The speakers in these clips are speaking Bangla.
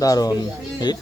দারুণ। হিট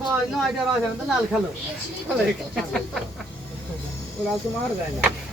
লাল খেলো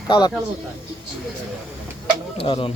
কালার দারুণ।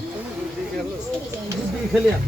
খেলিয়া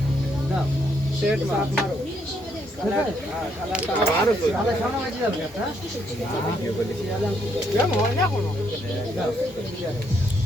সেট সাত মারো সামনে বেঁচে যাবে একটা কেমন হয় না কোনো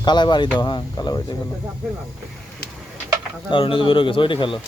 কালাই বাড়ি দাও হ্যাঁ কালাই বাড়িতে খেলো দারুণ এই যে বেরো গেছে ওইটা খেলো।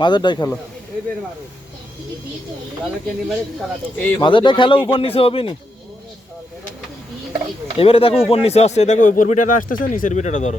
মাঝেরটাই খেলো। এই বের মারো কালাকে নিবারে কালাটো মাঝেরটা খেলো, উপর নিচে হবে নি। এবারে দেখো উপর নিচে আসছে, দেখো উপর বিটাটা আসতেছে, নিচের বিটাটা ধরো।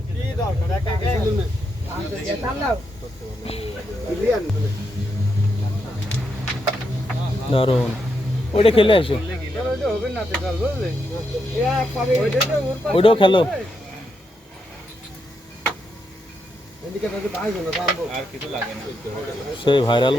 দারুণ। ওইটা খেলে আসো। ওইটা হবে না তো চল বুঝলে এক পাবে ওইটা তো ওর পাশে ওইটাও খেলো এদিকে তো পাইছো না জানব সেই ভাইরাল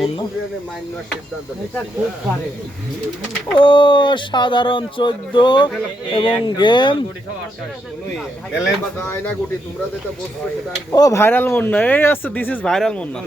ও, সাধারণ চোদ্দ এবং গেম। ও, ভাইরাল মুন্না, এই আছে দিস ইজ ভাইরাল মন না